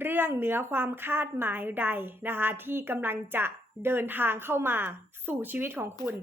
เรื่องเหนือความคาดหมายใดนะคะ ที่กำลังจะเดินทางเข้ามาสู่ชีวิตของคุณ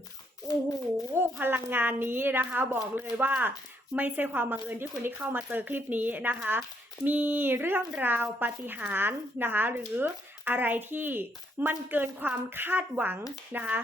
โอ้โหพลังงานนี้นะคะ บอกเลยว่าไม่ใช่ความบังเอิญที่คุณได้เข้ามาเจอคลิปนี้นะคะ มีเรื่องราวปาฏิหาริย์นะคะ หรืออะไรที่มันเกินความคาดหวังนะคะ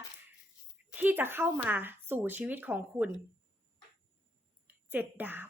ที่จะเข้ามาสู่ชีวิตของคุณเจ็ดดาบ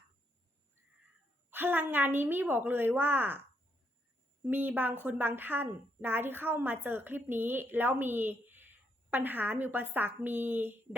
พลังงานนี้มี่บอกเลยว่า มีบางคนบางท่านนะที่เข้ามาเจอคลิปนี้ แล้วมีปัญหา มีอุปสรรค มี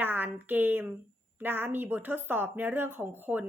ด่านเกมนะคะมีบททดสอบในเรื่องของคน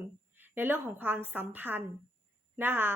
ในเรื่องของความสัมพันธ์นะคะ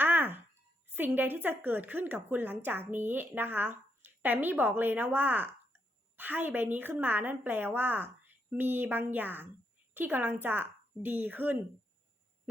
อะสิ่งใดที่จะเกิดขึ้นกับคุณหลังจากนี้นะคะ แต่มี่บอกเลยนะว่าไพ่ใบนี้ขึ้นมานั่นแปลว่า มีบางอย่างที่กำลังจะดีขึ้น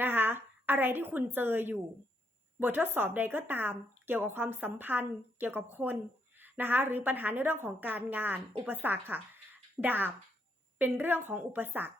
นะคะ อะไรที่คุณเจออยู่ บททดสอบใดก็ตาม เกี่ยวกับความสัมพันธ์ เกี่ยวกับคนนะคะหรือปัญหาในเรื่องของการงาน อุปสรรคค่ะ ดาบเป็นเรื่องของอุปสรรค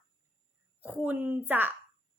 คุณจะ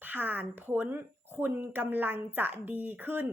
ผ่านพ้น คุณกำลังจะดีขึ้น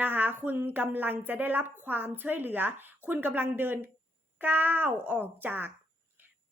นะคะคุณกำลังจะได้รับความช่วยเหลือ คุณกำลังเดินก้าวออกจาก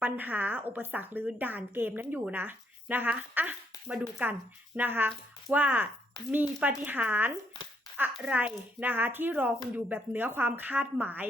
ปัญหาอุปสรรคหรือด่านเกมนั้นอยู่นะนะคะอะมาดูกันนะคะว่ามีปฏิหาร อะไรนะคะ ที่รอคุณอยู่แบบเหนือความคาดหมาย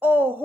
โอ้โห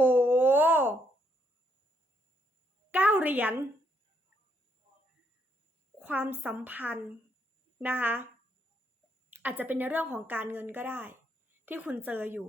เก้าเหรียญความสัมพันธ์นะคะอาจจะเป็นในเรื่องของการเงินก็ได้ ที่คุณเจออยู่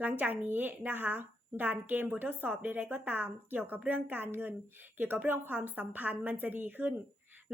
หลังจากนี้นะคะด่านเกมบททดสอบใดๆก็ตาม เกี่ยวกับเรื่องการเงิน เกี่ยวกับเรื่องความสัมพันธ์มันจะดีขึ้น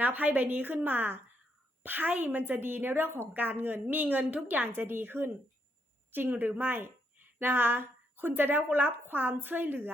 นะไพ่ใบนี้ขึ้นมา ไพ่มันจะดีในเรื่องของการเงิน มีเงินทุกอย่างจะดีขึ้น จริงหรือไม่นะคะ คุณจะได้รับความช่วยเหลือ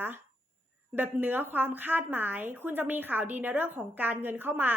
แบบเหนือความคาดหมาย คุณจะมีข่าวดีในเรื่องของการเงินเข้ามา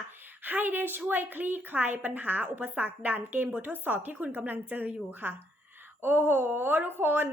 ให้ได้ช่วยคลี่คลายปัญหาอุปสรรคด่านเกมบททดสอบที่คุณกำลังเจออยู่ค่ะ โอ้โห ทุกคน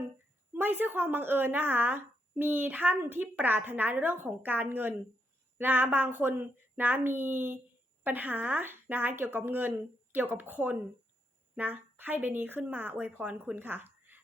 ไม่ใช่ความบังเอิญนะคะ มีท่านที่ปรารถนาในเรื่องของการเงินนะบางคนนะมี ปัญหานะคะเกี่ยวกับเงินเกี่ยวกับคนนะไพ่ใบนี้ขึ้นมาอวยพรคุณค่ะ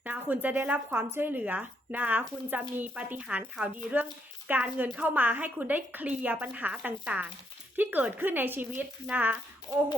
นะคุณจะได้รับความช่วยเหลือนะคะคุณจะมีปฏิหารข่าวดีเรื่องการเงินเข้ามาให้คุณได้เคลียร์ปัญหาต่างๆ ที่เกิดขึ้นในชีวิตนะคะโอ้โห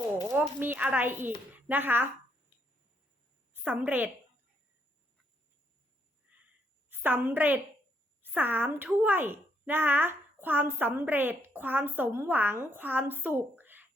มีอะไรอีกนะคะสำเร็จสำเร็จสามถ้วยนะคะความสำเร็จ ความสมหวัง ความสุข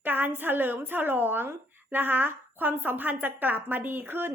การเฉลิมฉลองนะคะ ความสัมพันธ์จะกลับมาดีขึ้น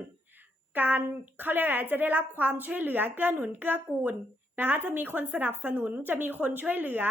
การเขาเรียกอะไรจะได้รับความช่วยเหลือเกื้อหนุนเกื้อกูลนะคะ จะมีคนสนับสนุนจะมีคนช่วยเหลือ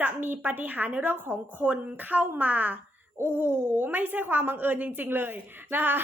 จะมีปฏิหารในเรื่องของคนเข้ามาโอ้โหไม่ใช่ความบังเอิญจริง ๆ เลยนะคะ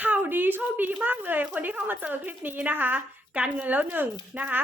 ข่าวดีโชคดีมากเลย คนที่เข้ามาเจอคลิปนี้นะคะ การเงินแล้วหนึ่งนะคะ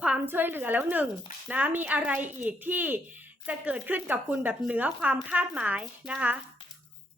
ความช่วยเหลือแล้วหนึ่งนะมีอะไรอีกที่ จะเกิดขึ้นกับคุณแบบเหนือความคาดหมายนะคะ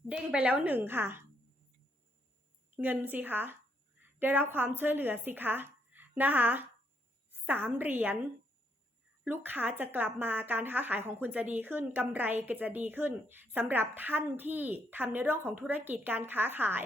เด้งไปแล้วหนึ่งค่ะ เงินสิคะ ได้รับความช่วยเหลือสิคะนะคะสามเหรียญลูกค้าจะกลับมาการค้าขายของคุณจะดีขึ้นกำไรก็จะดีขึ้นสำหรับท่านที่ทำในเรื่องของธุรกิจการค้าขาย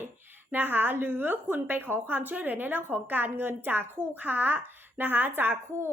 นะคะ หรือคุณไปขอความช่วยเหลือในเรื่องของการเงินจากคู่ค้านะคะ จากคู่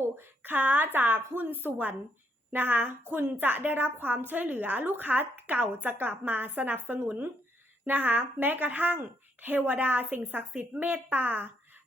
ค้าจากหุ้นส่วน นะคะ คุณจะได้รับความช่วยเหลือลูกค้าเก่าจะกลับมาสนับสนุนนะคะแม้กระทั่งเทวดาสิ่งศักดิ์สิทธิ์เมตตา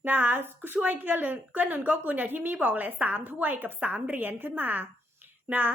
นะคะช่วยเกื้อหนุนเกื้อหนุนก็กุลอย่างที่มี่บอกแหละสามถ้วยกับสามเหรียญขึ้นมานะ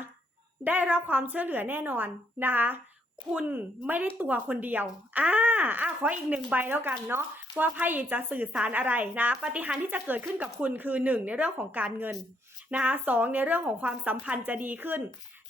ได้รับความช่วยเหลือแน่นอนนะคะ คุณไม่ได้ตัวคนเดียว อ่า อ่าขออีกหนึ่งใบแล้วกันเนาะ ว่าไพ่จะสื่อสารอะไรนะ ปฏิหารที่จะเกิดขึ้นกับคุณคือหนึ่งในเรื่องของการเงินนะคะสองในเรื่องของความสัมพันธ์จะดีขึ้น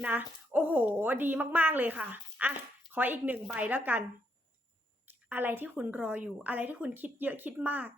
นะ โอ้โห ดีมากๆเลยค่ะ อะ ขออีกหนึ่งใบแล้วกัน อะไรที่คุณรออยู่ อะไรที่คุณคิดเยอะคิดมาก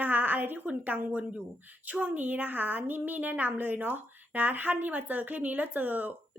นะคะ อะไรที่คุณกังวลอยู่ ช่วงนี้นะคะนี่มี่แนะนำเลยเนาะนะท่านที่มาเจอคลิปนี้แล้วเจอ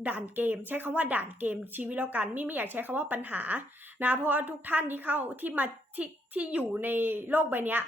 ด่านเกม ใช้คำว่าด่านเกมชีวิตแล้วกันมี่ไม่อยากใช้คำว่าปัญหานะเพราะว่าทุกท่านที่เข้าที่มาที่ที่อยู่ในโลกใบนี้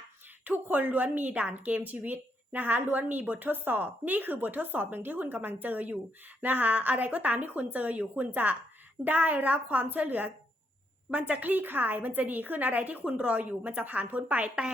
ทุกคนล้วนมีด่านเกมชีวิตนะคะล้วนมีบททดสอบ นี่คือบททดสอบหนึ่งที่คุณกำลังเจออยู่นะคะอะไรก็ตามที่คุณเจออยู่คุณจะได้รับความช่วยเหลือ มันจะคลี่คลายมันจะดีขึ้นอะไรที่คุณรออยู่ มันจะผ่านพ้นไปแต่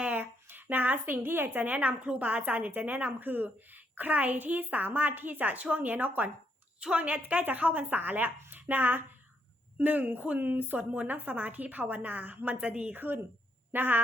นะคะสิ่งที่อยากจะแนะนำครูบาอาจารย์อยากจะแนะนำคือ ใครที่สามารถที่จะช่วงนี้เนาะก่อนช่วงนี้ใกล้จะเข้าพรรษาแล้วนะคะหนึ่งคุณสวดมนต์นั่งสมาธิภาวนามันจะดีขึ้นนะคะ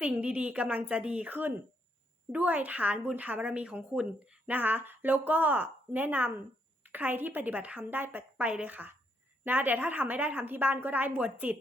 สิ่งดีๆกำลังจะดีขึ้น ด้วยฐานบุญฐานบารมีของคุณนะคะแล้วก็แนะนำใครที่ปฏิบัติธรรมได้ไปไปเลยค่ะนะแต่ถ้าทำไม่ได้ทำที่บ้านก็ได้บวชจิต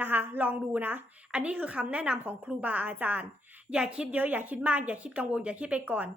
นะคะ ลองดูนะ อันนี้คือคำแนะนำของครูบาอาจารย์ อย่าคิดเยอะ อย่าคิดมาก อย่าคิดกังวล อย่าคิดไปก่อน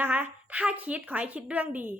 นะคะ ถ้าคิดขอให้คิดเรื่องดี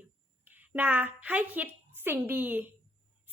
นะให้คิดสิ่งดี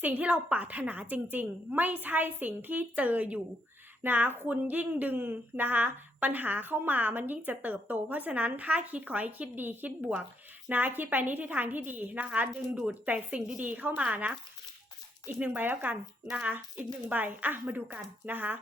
สิ่งที่เราปรารถนาจริง ๆ ไม่ใช่สิ่งที่เจออยู่นะคุณยิ่งดึงนะคะปัญหาเข้ามามันยิ่งจะเติบโต เพราะฉะนั้นถ้าคิดขอให้คิดดีคิดบวกนะคิดไปในทิศทางที่ดีนะคะ ดึงดูดแต่สิ่งดีๆเข้ามานะ อีกหนึ่งใบแล้วกันนะคะ อีกหนึ่งใบอะมาดูกันนะคะ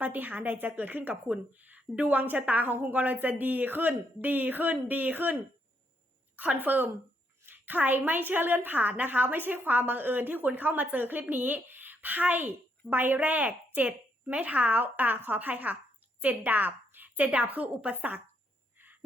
ปาฏิหาริย์ใดจะเกิดขึ้นกับคุณ ดวงชะตาของคุณกำลังจะดีขึ้น ดีขึ้น ดีขึ้น คอนเฟิร์ม ใครไม่เชื่อเลื่อนผ่านนะคะ ไม่ใช่ความบังเอิญที่คุณเข้ามาเจอคลิปนี้ ไพ่ใบแรกเจ็ดไม้เท้า อ่าขออภัยค่ะ เจ็ดดาบ เจ็ดดาบคืออุปสรรค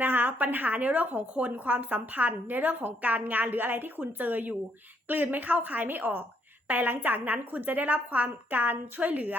นะคะ ปัญหาในเรื่องของคน ความสัมพันธ์ ในเรื่องของการงานหรืออะไรที่คุณเจออยู่ กลืนไม่เข้าคายไม่ออก แต่หลังจากนั้นคุณจะได้รับความการช่วยเหลือ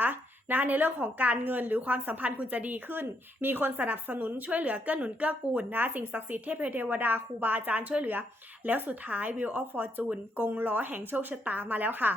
นะในเรื่องของการเงินหรือความสัมพันธ์คุณจะดีขึ้น มีคนสนับสนุนช่วยเหลือเกื้อหนุนเกื้อกูลนะสิ่งศักดิ์สิทธิ์เทพเทวดาครูบาอาจารย์ช่วยเหลือ แล้วสุดท้าย Wheel of Fortune กงล้อแห่งโชคชะตามาแล้วค่ะ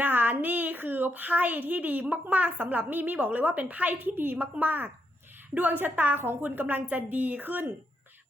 นะคะนี่คือไพ่ที่ดีมาก ๆสำหรับมี่มี่บอกเลยว่าเป็นไพ่ที่ดีมาก ๆ ดวงชะตาของคุณกำลังจะดีขึ้น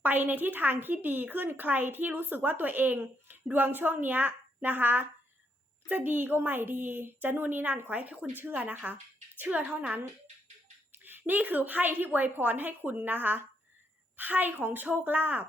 ไปในทิศทางที่ดีขึ้นใครที่รู้สึกว่าตัวเอง ดวงช่วงเนี้ยนะคะ จะดีก็ไม่ดี จะนู่นนี่นั่นขอให้แค่คุณเชื่อนะคะ เชื่อเท่านั้น นี่คือไพ่ที่อวยพรให้คุณนะคะ ไพ่ของโชคลาภ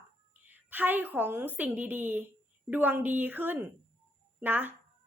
ไพ่ของสิ่งดีๆ ดวงดีขึ้นนะ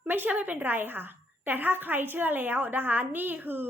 ไม่เชื่อไม่เป็นไรค่ะ แต่ถ้าใครเชื่อแล้วนะคะ นี่คือ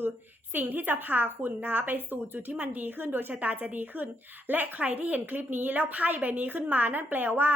สิ่งที่จะพาคุณนะคะไปสู่จุดที่มันดีขึ้นโดยชะตาจะดีขึ้น และใครที่เห็นคลิปนี้แล้วไพ่ใบนี้ขึ้นมานั่นแปลว่า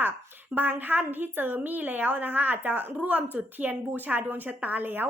บางท่านที่เจอมี่แล้วนะคะอาจจะร่วมจุดเทียนบูชาดวงชะตาแล้ว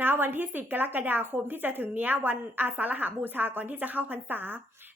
นะวันที่ 10 กรกฎาคมที่จะถึงเนี้ยวันอาสาฬหบูชาก่อนที่จะเข้าพรรษา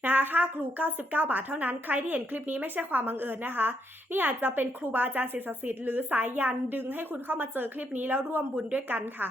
นะคะค่าครู 99 บาทเท่านั้น ใครที่เห็นคลิปนี้ไม่ใช่ความบังเอิญนะคะ นี่อาจจะเป็นครูบาอาจารย์ศิษย์ศักดิ์สิทธิ์หรือสายยันดึงให้คุณเข้ามาเจอคลิปนี้แล้วร่วมบุญด้วยกันค่ะ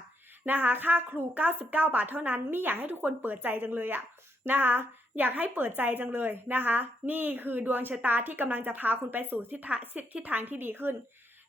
นะคะ ค่าครู 99 บาทเท่านั้น ไม่อยากให้ทุกคนเปิดใจจังเลยอะนะคะ อยากให้เปิดใจจังเลยนะคะ นี่คือดวงชะตาที่กำลังจะพาคุณไปสู่ทิศทางทิศทางที่ดีขึ้น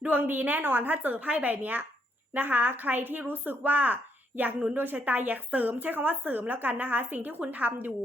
ดวงดีแน่นอนถ้าเจอไพ่ใบเนี้ยนะคะ ใครที่รู้สึกว่าอยากหนุนดวงชะตาอยากเสริมใช้คำว่าเสริมแล้วกันนะคะ สิ่งที่คุณทำอยู่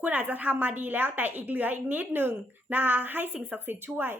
คุณอาจจะทำมาดีแล้วแต่อีกเหลืออีกนิดหนึ่งนะคะให้สิ่งศักดิ์สิทธิ์ช่วย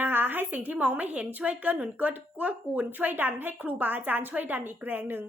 นะคะให้สิ่งที่มองไม่เห็นช่วยเกื้อหนุนเกื้อกูลช่วยดันให้ครูบาอาจารย์ช่วยดันอีกแรงหนึ่ง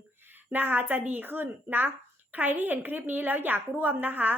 นะคะ จะดีขึ้นนะ ใครที่เห็นคลิปนี้แล้วอยากร่วมนะคะ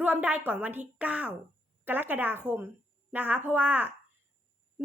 ร่วมได้ก่อนวันที่ 9 กรกฎาคมนะคะ เพราะว่า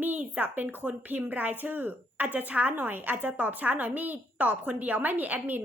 มี่จะเป็นคนพิมพ์รายชื่อ อาจจะช้าหน่อย อาจจะตอบช้าหน่อยมี่ตอบคนเดียวไม่มีแอดมิน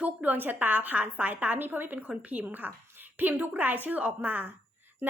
ทุกดวงชะตาผ่านสายตามี่เพราะมี่เป็นคนพิมพ์ค่ะ พิมพ์ทุกรายชื่อออกมา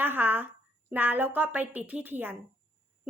นะคะนะแล้วก็ไปติดที่เทียน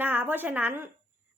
นะคะเพราะฉะนั้น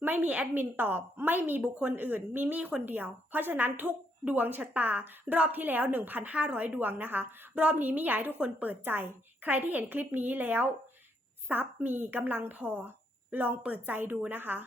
ไม่มีแอดมินตอบ ไม่มีบุคคลอื่น มีมี่คนเดียว เพราะฉะนั้นทุก ดวงชะตา รอบที่แล้ว 1,500 ดวงนะคะ รอบนี้ไม่อยากให้ทุกคนเปิดใจ ใครที่เห็นคลิปนี้แล้วซับมีกำลังพอ ลองเปิดใจดูนะคะ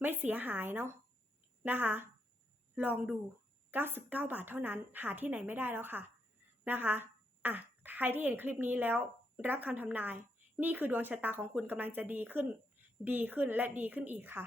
ไม่เสียหายเนาะนะคะ ลองดู 99 บาทเท่านั้น หาที่ไหนไม่ได้แล้วค่ะนะคะอะใครที่เห็นคลิปนี้แล้วรับคำทำนาย นี่คือดวงชะตาของคุณกำลังจะดีขึ้น ดีขึ้นและดีขึ้นอีกค่ะ